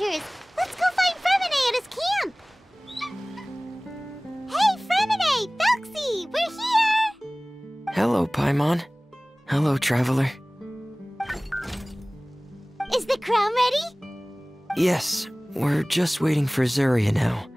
adventures. Let's go find Freminet at his camp. Hey, Freminet! Thelxie! We're here! Hello, Paimon. Hello, Traveler. Is the crown ready? Yes, we're just waiting for Zuria now.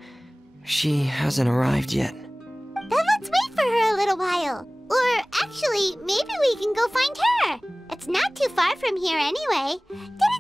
She hasn't arrived yet. Then let's wait for her a little while. Or actually, maybe we can go find her. It's not too far from here anyway.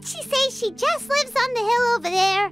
She say she just lives on the hill over there?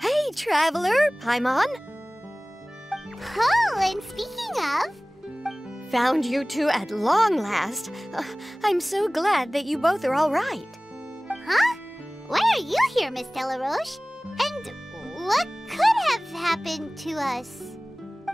Hey, traveler, Paimon. Oh, and speaking of, Found you two at long last. Uh, I'm so glad that you both are all right. huh? Why are you here, Miss Delaroche? And what could have happened to us?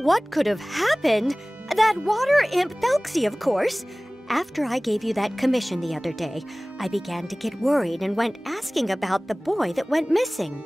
What could have happened? That water imp Thelxie, of course. After I gave you that commission the other day, I began to get worried and went asking about the boy that went missing.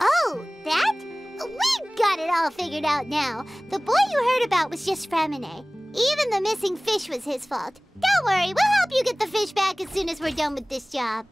Oh, that? We've got it all figured out now. The boy you heard about was just Freminet. Even the missing fish was his fault. Don't worry, we'll help you get the fish back as soon as we're done with this job.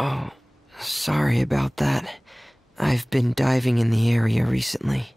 Oh, sorry about that. I've been diving in the area recently.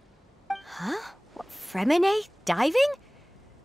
Huh? What, Freminet? Diving?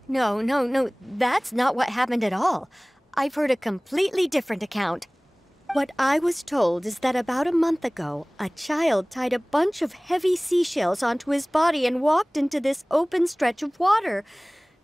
No, no, no, that's not what happened at all. I've heard a completely different account. What I was told is that about a month ago, a child tied a bunch of heavy seashells onto his body and walked into this open stretch of water.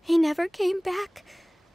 He never came back.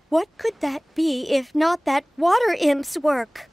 What could that be if not that water imp's work?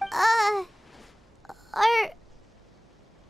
Uh, are,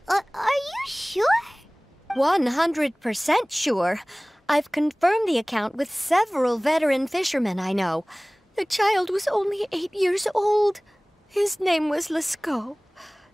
uh, are you sure? 100% sure. I've confirmed the account with several veteran fishermen I know. The child was only eight years old. His name was Lescaut.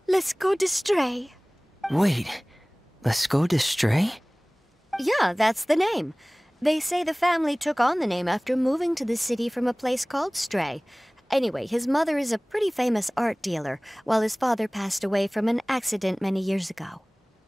Lescaut d'Estray. Wait, let's Stray? Yeah, that's the name. They say the family took on the name after moving to the city from a place called Stray. Anyway, his mother is a pretty famous art dealer, while his father passed away from an accident many years ago.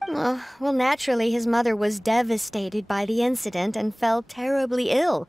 Oh, well, naturally, his mother was devastated by the incident and fell terribly ill.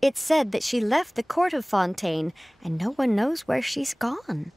It's said that she left the court of Fontaine, and no one knows where she's gone.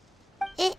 It,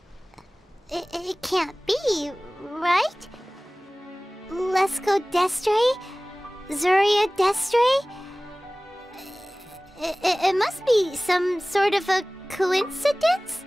it, it can't be, right? Lescaut Destre? Zuria Destre? It, it, it must be some sort of a coincidence?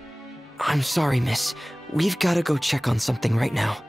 I'm sorry, miss. We've gotta go check on something right now.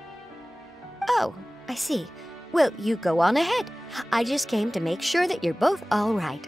Oh, I see. Well, you go on ahead. I just came to make sure that you're both all right.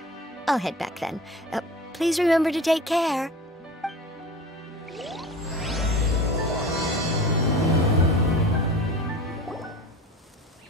I'll head back then. Uh, please remember to take care.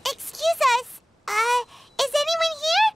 Excuse us. Uh, is anyone here?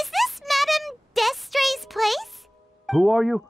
Is this Madame Destre's place? Who are you?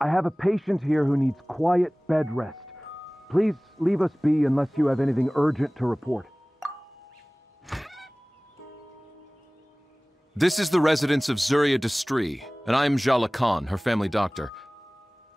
I have a patient here who needs quiet bed rest. Please leave us be unless you have anything urgent to report. This is the residence of Zuria Destri, and I am Jala Khan, her family doctor.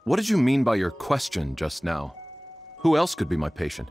What did you mean by your question just now? Who else could be my patient?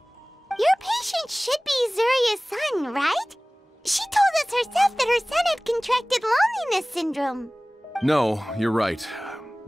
Your patient should be Zuria's son, right? She told us herself that her son had contracted loneliness syndrome. No, you're right.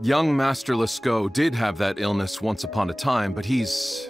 Young Master Lescaut did have that illness once upon a time, but he's.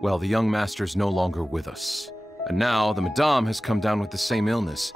Well, the young master's no longer with us. And now the Madame has come down with the same illness.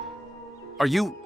Are you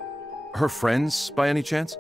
her friends by any chance?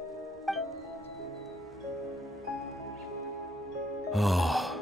Oh.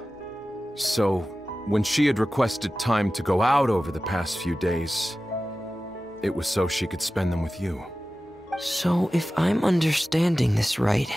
So, when she had requested time to go out over the past few days, it was so she could spend them with you. So, if I'm understanding this right,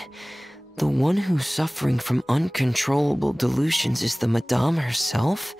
the one who's suffering from uncontrollable delusions is the Madame herself?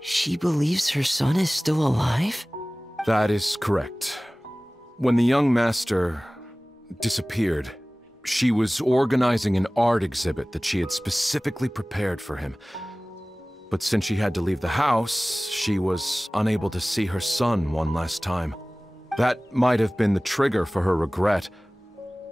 She believes her son is still alive? That is correct. When the young master disappeared, she was organizing an art exhibit that she had specifically prepared for him. But since she had to leave the house, she was unable to see her son one last time. That might have been the trigger for her regret.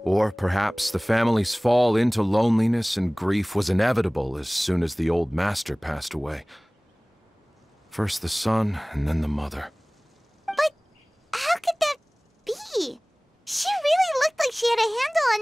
Or perhaps the family's fall into loneliness and grief was inevitable as soon as the old master passed away. First the son, and then the mother. But how could that be? She really looked like she had a handle on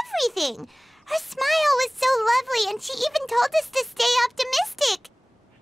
everything. Her smile was so lovely, and she even told us to stay optimistic.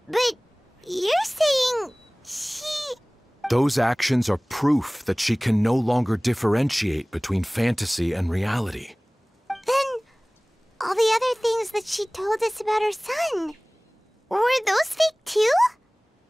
But you're saying. Those actions are proof that she can no longer differentiate between fantasy and reality. Then, all the other things that she told us about her son, were those fake too?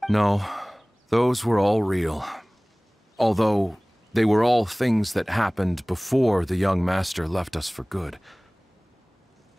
No, those were all real. Although, they were all things that happened before the young master left us for good.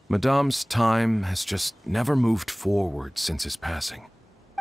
Madame's time has just never moved forward since his passing.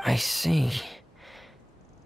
I see.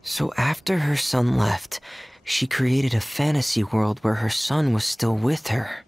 So after her son left, she created a fantasy world where her son was still with her.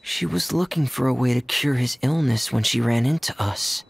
She was looking for a way to cure his illness when she ran into us.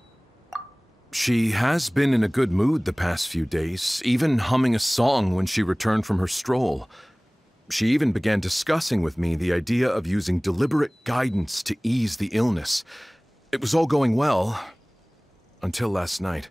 She has been in a good mood the past few days, even humming a song when she returned from her stroll. She even began discussing with me the idea of using deliberate guidance to ease the illness. It was all going well, until last night.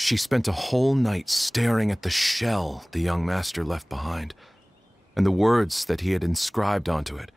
She spent a whole night staring at the shell the young master left behind, and the words that he had inscribed onto it.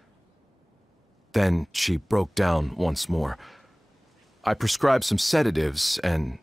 Then she broke down once more. I prescribed some sedatives, and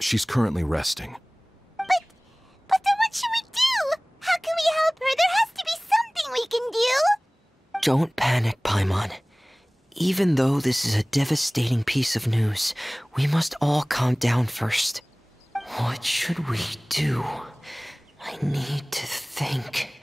she's currently resting. But, but then what should we do? How can we help her? There has to be something we can do. Don't panic, Paimon. Even though this is a devastating piece of news, we must all calm down first. What should we do? I need to think.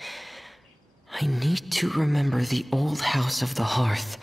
I need to remember the old house of the hearth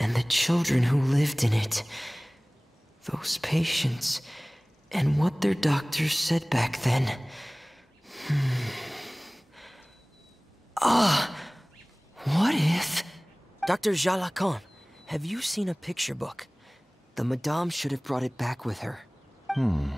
and the children who lived in it. Those patients and what their doctors said back then. Hmm. Ah! What if... Dr. Jalacan, have you seen a picture book? The Madame should have brought it back with her. Hmm.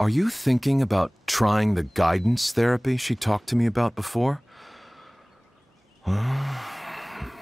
Are you thinking about trying the guidance therapy she talked to me about before? Well,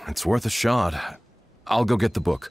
it's worth a shot. I'll go get the book.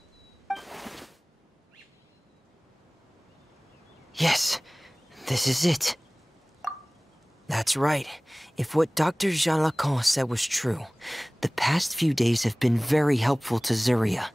Yes, this is it. That's right. If what Dr. Jean Lacan said was true, the past few days have been very helpful to Zuria,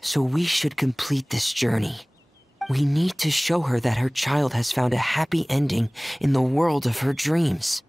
so we should complete this journey. We need to show her that her child has found a happy ending in the world of her dreams.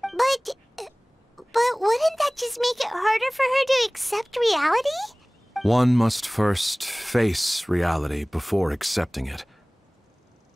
But... But wouldn't that just make it harder for her to accept reality? One must first face reality before accepting it.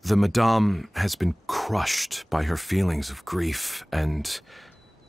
The Madame has been crushed by her feelings of grief and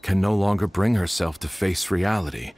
can no longer bring herself to face reality.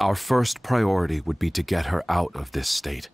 Our first priority would be to get her out of this state.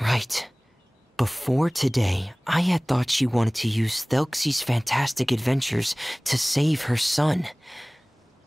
Right. Before today, I had thought she wanted to use Thelxie's fantastic adventures to save her son.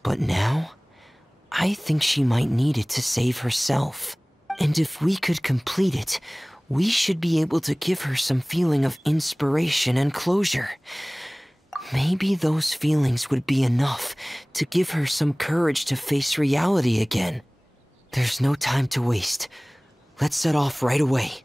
But now, I think she might need it to save herself. And if we could complete it, we should be able to give her some feeling of inspiration and closure. Maybe those feelings would be enough to give her some courage to face reality again. There's no time to waste. Let's set off right away.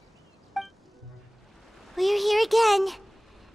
Again.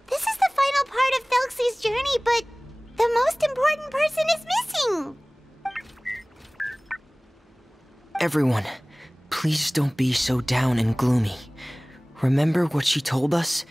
This is the final part of Thelxie's journey, but the most important person is missing. Everyone, please don't be so down and gloomy. Remember what she told us?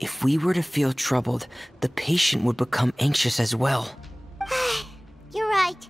If we were to feel troubled, the patient would become anxious as well. You're right.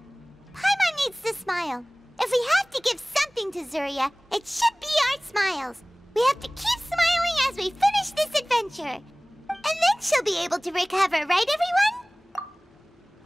Paimon needs to smile. If we have to give something to Zuria, it should be our smiles. We have to keep smiling as we finish this adventure. And then she'll be able to recover, right everyone?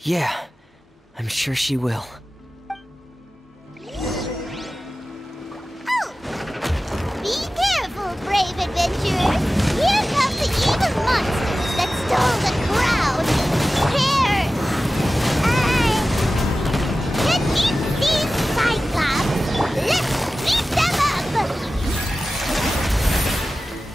Yeah, I'm sure she will. Oh! Be careful, brave adventurers! Here come the evil monsters that stole the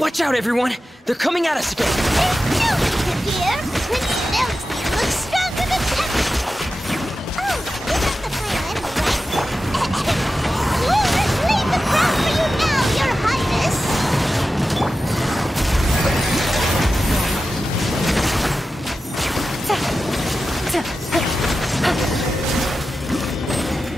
Watch out, everyone! They're coming at us again!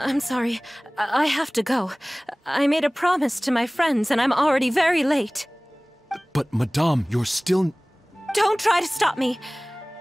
I'm sorry. I have to go. I made a promise to my friends, and I'm already very late. But, Madame, you're still. Don't try to stop me.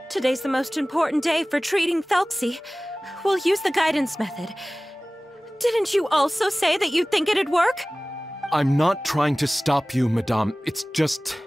Today's the most important day for treating Thelxie. We'll use the guidance method. Didn't you also say that you'd think it'd work? I'm not trying to stop you, Madame. It's just.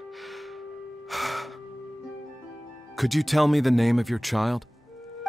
Could you tell me the name of your child?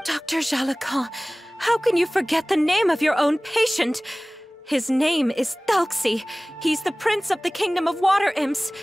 Dr. Jalacan, how can you forget the name of your own patient? His name is Thelxie. He's the prince of the kingdom of water imps.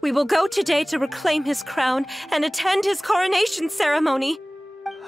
We will go today to reclaim his crown and attend his coronation ceremony.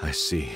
I see.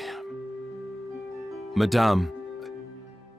Madame,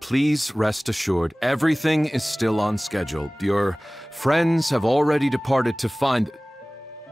please rest assured, everything is still on schedule. Your friends have already departed to find.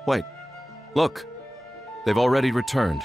Wait, look. They've already returned.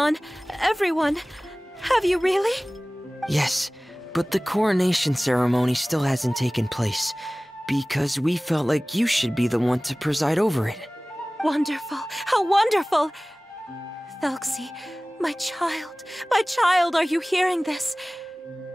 Paimon, everyone, have you really? Yes, but the coronation ceremony still hasn't taken place because we felt like you should be the one to preside over it. Wonderful, how wonderful! Thelxie, my child, my child, are you hearing this?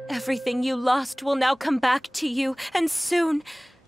Everything you lost will now come back to you, and soon,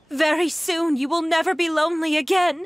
very soon, you will never be lonely again.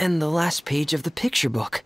And the last page of the picture book.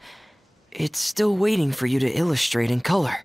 It's still waiting for you to illustrate in color.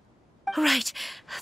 Right,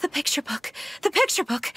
the picture book, the picture book.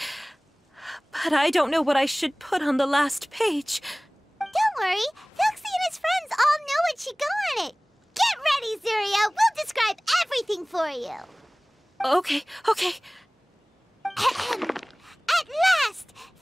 But I don't know what I should put on the last page. Don't worry, Thelxie and his friends all know what should go on it. Get ready, Zuria. We'll describe everything for you. Okay, okay. At last, Thelxie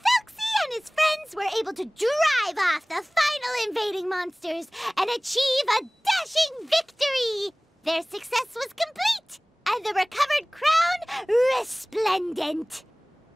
and his friends were able to drive off the final invading monsters and achieve a dashing victory. Their success was complete, and the recovered crown resplendent.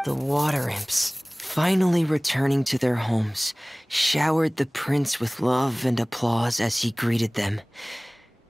The water imps, finally returning to their homes, showered the prince with love and applause as he greeted them.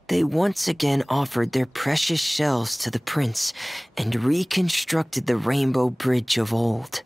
They once again offered their precious shells to the prince and reconstructed the Rainbow Bridge of old.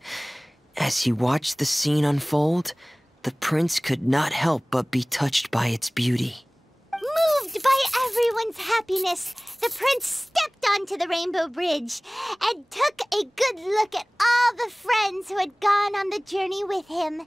As he watched the scene unfold, the prince could not help but be touched by its beauty. Moved by everyone's happiness, the prince stepped onto the Rainbow Bridge and took a good look at all the friends who had gone on the journey with him.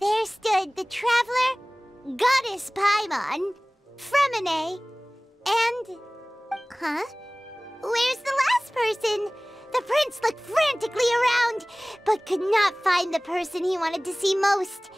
There stood the traveler, Goddess Paimon, Freminet, and... Huh? Where's the last person? The prince looked frantically around, but could not find the person he wanted to see most.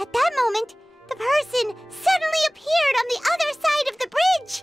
At that moment, the person suddenly appeared on the other side of the bridge.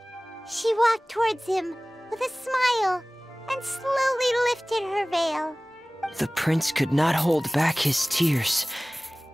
She walked towards him with a smile and slowly lifted her veil. The prince could not hold back his tears.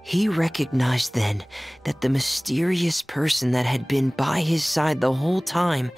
He recognized then that the mysterious person that had been by his side the whole time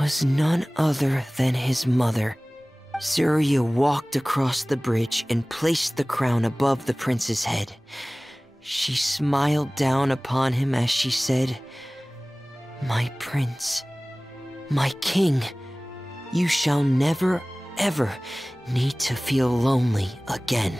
was none other than his mother. Zuria walked across the bridge and placed the crown above the prince's head. She smiled down upon him as she said, My prince, my king, you shall never, ever need to feel lonely again.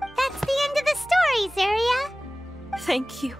That's the end of the story, Zuria. Thank you.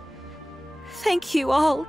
Thank you all.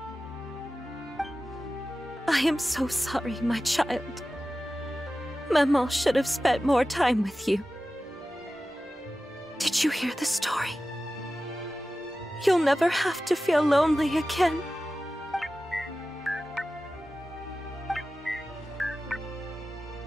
I am so sorry, my child. Maman should have spent more time with you. Did you hear the story? You'll never have to feel lonely again.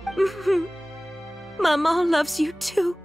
Mm-hmm. Maman loves you too.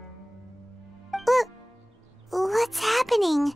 What's happening?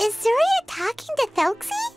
Is Zuria talking to Thelxie?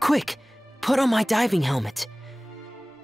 Quick, put on my diving helmet.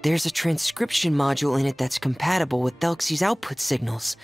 There's a transcription module in it that's compatible with Thelxie's output signals.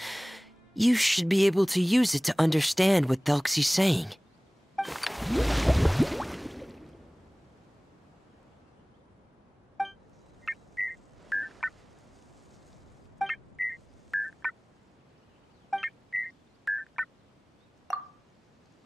You should be able to use it to understand what Thelxie's saying.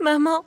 Maman,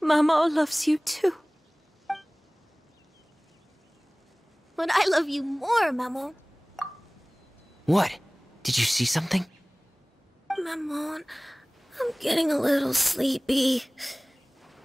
Maman loves you too. But I love you more, Maman. What? Did you see something? Maman, I'm getting a little sleepy.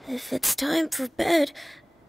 If it's time for bed,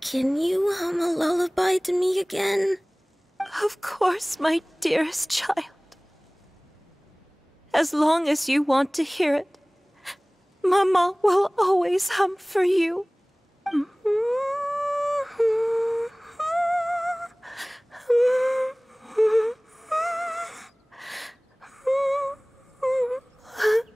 can you hum a lullaby to me again? Of course, my dearest child. As long as you want to hear it, Mama will always hum for you. Thank you,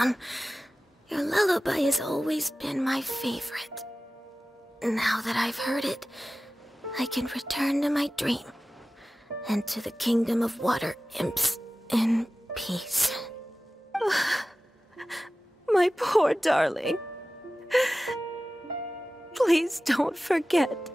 Your lullaby has always been my favorite. Now that I've heard it, I can return to my dream and to the kingdom of water imps in peace. My poor darling. Please don't forget.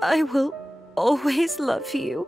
I will always love you.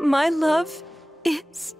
My love is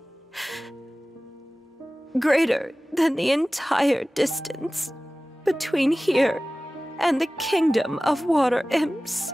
greater than the entire distance between here and the kingdom of water imps.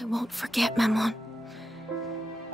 I won't forget, Maman.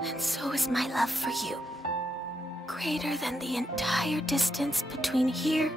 And so is my love for you. Greater than the entire distance between here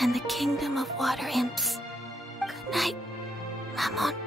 and the kingdom of water imps. Good night, Maman.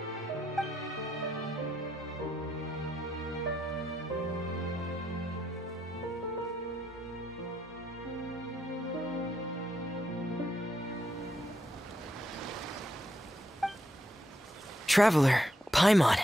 Traveler, Paimon,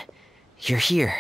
you're here.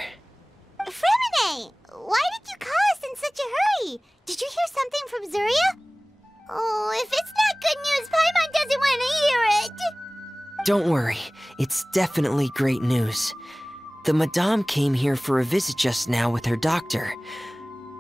Freminet! Why did you call us in such a hurry? Did you hear something from Zuria? Oh, if it's not good news, Paimon doesn't want to hear it. Don't worry, it's definitely great news. The Madame came here for a visit just now with her doctor.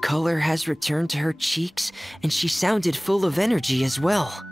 Color has returned to her cheeks, and she sounded full of energy as well.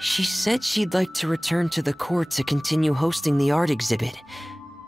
She said she'd like to return to the court to continue hosting the art exhibit.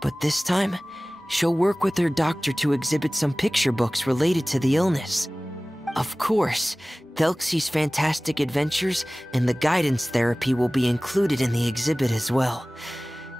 But this time, she'll work with her doctor to exhibit some picture books related to the illness. Of course, Thelxie's fantastic adventures and the guidance therapy will be included in the exhibit as well.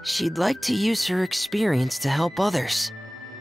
She'd like to use her experience to help others.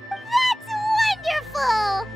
That's wonderful!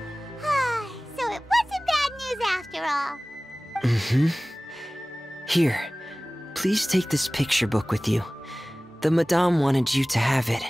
so it wasn't bad news after all. Mm-hmm. Here, please take this picture book with you. The Madame wanted you to have it.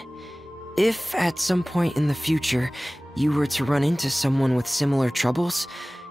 If at some point in the future you were to run into someone with similar troubles,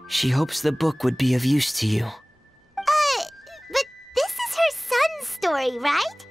she hopes the book would be of use to you. Uh, but this is her son's story, right?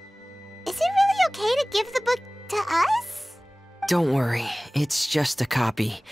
Is it really okay to give the book to us? Don't worry, it's just a copy.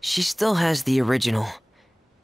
She still has the original.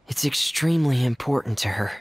It's extremely important to her.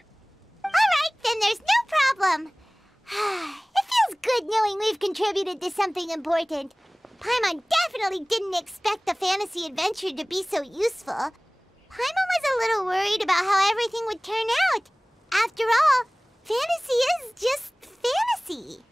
Alright, then there's no problem. it feels good knowing we've contributed to something important. Paimon definitely didn't expect the fantasy adventure to be so useful. Paimon was a little worried about how everything would turn out. After all, fantasy is just fantasy.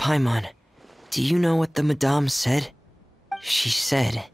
Paimon, do you know what the Madame said? She said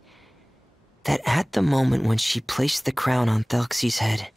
that at the moment when she placed the crown on Thelxie's head,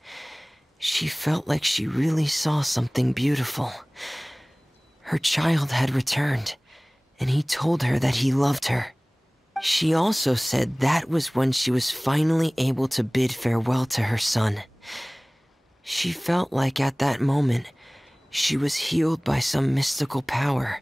she felt like she really saw something beautiful. Her child had returned, and he told her that he loved her. She also said that was when she was finally able to bid farewell to her son. She felt like at that moment, she was healed by some mystical power,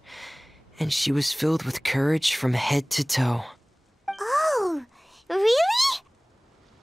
and she was filled with courage from head to toe. Oh, really?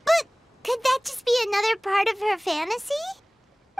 But could that just be another part of her fantasy?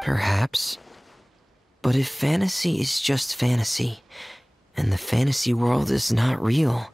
Perhaps. But if fantasy is just fantasy, and the fantasy world is not real,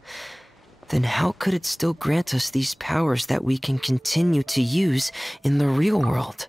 then how could it still grant us these powers that we can continue to use in the real world?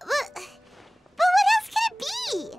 But, but what else could it be?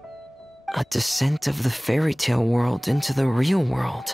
A descent of the fairy tale world into the real world.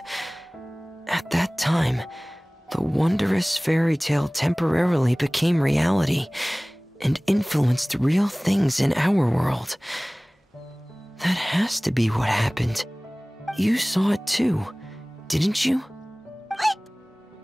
At that time, the wondrous fairy tale temporarily became reality and influenced real things in our world. That has to be what happened. You saw it too, didn't you? What?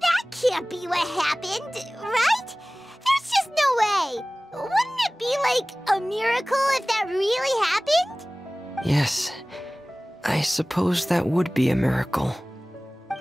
That can't be what happened, right? There's just no way. Wouldn't it be like a miracle if that really happened? Yes, I suppose that would be a miracle.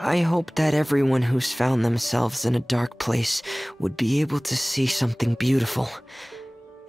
I hope that everyone who's found themselves in a dark place would be able to see something beautiful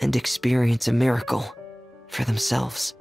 and experience a miracle for themselves.